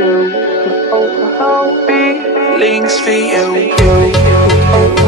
you. Feelings for you.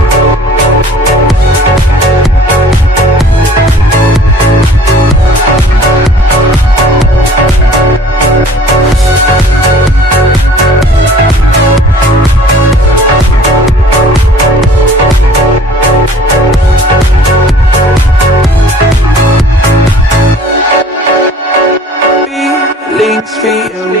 links feel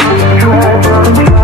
Thank on.